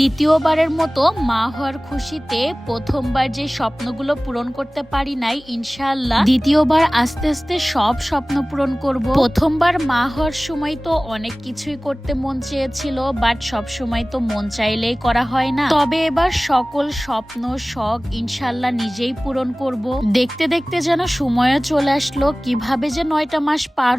দ্বিতীয়বারের মতো মা হওয়ার খুশিতে প্রথমবার যে স্বপ্নগুলো পূরণ করতে পারি নাই, ইনশাআল্লাহ। দ্বিতীয়বার আস্তে আস্তে সব স্বপ্ন পূরণ করব। প্রথমবার মা হওয়ার সময় তো অনেক কিছুই করতে মন চেয়েছিল, বাট সব সময় তো মন চাইলেই করা হয় না। তবে এবার সকল স্বপ্ন, শখ ইনশাল্লাহ নিজেই পূরণ করব। দেখতে দেখতে যেন সময়ও চলে আসলো, কীভাবে যে নয়টা মাস পার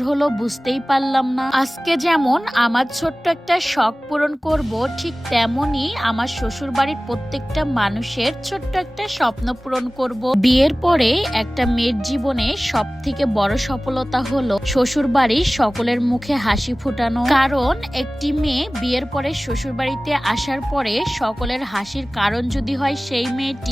হলো বুঝতেই পারলাম না। আজকে যেমন আমার ছোট্ট একটা শখ পূরণ করব, ঠিক তেমনই আমার শ্বশুর বাড়ির প্রত্যেকটা মানুষের ছোট্ট একটা স্বপ্ন পূরণ করব। বিয়ের পরে একটা মেয়ের জীবনে সব থেকে বড় সফলতা হলো শ্বশুর বাড়ির সকলের মুখে হাসি ফুটানো। কারণ একটি মেয়ে বিয়ের পরে শ্বশুর বাড়িতে আসার পরে সকলের হাসির কারণ যদি হয় সেই মেয়েটি,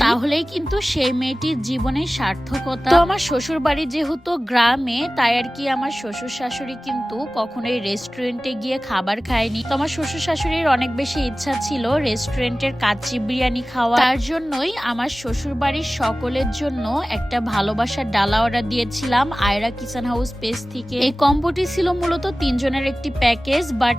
তাহলেই কিন্তু সেই মেয়েটির জীবনে সার্থকতা। তো আমার শ্বশুর বাড়ি যেহেতু গ্রামে, তাই আর কি আমার শ্বশুর শাশুড়ি কিন্তু কখনোই রেস্টুরেন্টে গিয়ে খাবার খায়নি। তো আমার শ্বশুর শাশুড়ির অনেক বেশি ইচ্ছা ছিল রেস্টুরেন্টের কাচ্চি বিরিয়ানি খাওয়া। তার জন্যই আমার শ্বশুর বাড়ির সকলের জন্য একটা ভালোবাসার ডালা অর্ডার দিয়েছিলাম, আয়রা কিচেন হাউস পেজ থেকে। এই কম্বোটি ছিল মূলত তিনজনের একটি প্যাকেজ, বাট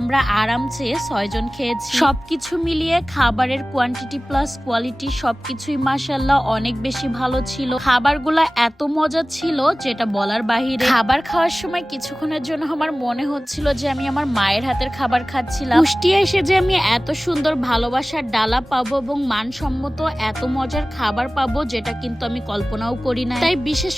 আমরা আরামসে ছয়জন খেয়েছি। সবকিছু মিলিয়ে খাবারের কোয়ান্টিটি প্লাস কোয়ালিটি সবকিছুই মাসাল্লাহ অনেক বেশি ভালো ছিল। খাবারগুলা এত মজা ছিল যেটা বলার বাহিরে। খাবার খাওয়ার সময় কিছুক্ষণের জন্য আমার মনে হচ্ছিল যে আমি আমার মায়ের হাতের খাবার খাচ্ছিলাম। কুষ্টিয়া এসে যে আমি এত সুন্দর ভালোবাসার ডালা পাবো এবং মানসম্মত এত মজার খাবার পাবো যেটা কিন্তু আমি কল্পনাও করি না তাই বিশেষ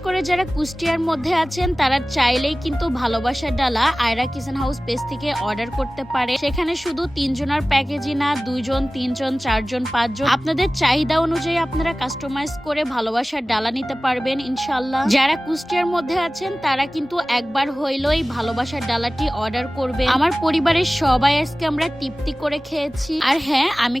করে যারা কুষ্টিয়ার মধ্যে আছেন, তারা চাইলেই কিন্তু ভালোবাসার ডালা আয়রা কিচেন হাউস পেজ থেকে অর্ডার করতে পারে। সেখানে শুধু তিনজনের প্যাকেজই না, দুইজন, তিনজন, চারজন, পাঁচজন। আপনাদের চাহিদা অনুযায়ী আপনারা কাস্টমাইজ করে ভালোবাসার ডালা নিতে পারবেন ইনশাল্লাহ যারা কুষ্টিয়ার মধ্যে আছেন, তারা কিন্তু একবার হইলেই ভালোবাসার ডালাটি অর্ডার করবে আমার পরিবারের সবাই আজকে আমরা তৃপ্তি করে খেয়েছি। আর হ্যাঁ আমি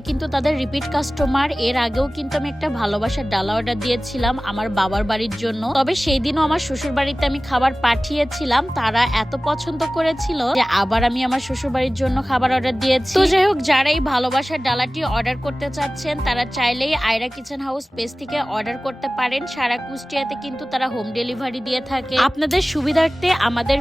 কিন্তু তাদের রিপিট কাস্টমার এর আগেও কিন্তু আমি একটা ভালোবাসার ডালা অর্ডার দিয়েছিলাম আমার বাবার বাড়ির জন্য। তবে সেই দিনও আমার শ্বশুর বাড়িতে আমি খাবার পাঠিয়েছিলাম, তারা এত পছন্দ করেছিল যে আবার আমি আমার শ্বশুর বাড়ির জন্য খাবার অর্ডার দিয়েছি। তো যাই হোক, যারা এই ভালোবাসার ডালাটি অর্ডার করতে চাচ্ছেন, তারা চাইলেই আয়রা কিচেন হাউস পেজ থেকে অর্ডার করতে পারেন। সারা কুষ্টিয়াতে কিন্তু তারা হোম ডেলিভারি দিয়ে থাকে। আপনাদের সুবিধার্থে আমাদের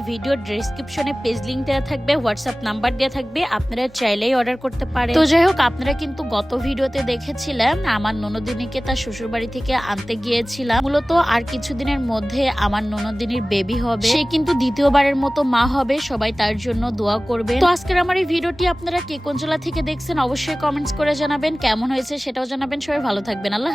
ভিডিও ডেসক্রিপশনে পেজ লিঙ্ক দেওয়া থাকবে হোয়াটসঅ্যাপ নাম্বার দেওয়া থাকবে, আপনারা চাইলেই অর্ডার করতে পারেন। তো যাই হোক আপনারা কিন্তু গত ভিডিওতে দেখেছিলেন, আমার ননদিনীকে তার শ্বশুর বাড়ি থেকে আনতে গিয়েছিলাম। মূলত আর কিছুদিনের মধ্যে আমার ননদিনীর বেবি হবে। সে কিন্তু দ্বিতীয়বারের মতো মা হবে, সবাই তার জন্য দোয়া করবে তো আজকের আমার এই ভিডিওটি আপনারা কে কোন জেলা থেকে দেখছেন, অবশ্যই কমেন্টস করে জানাবেন। কেমন হয়েছে সেটাও জানাবেন। সবাই ভালো থাকবেন। আল্লাহ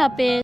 হাফেজ।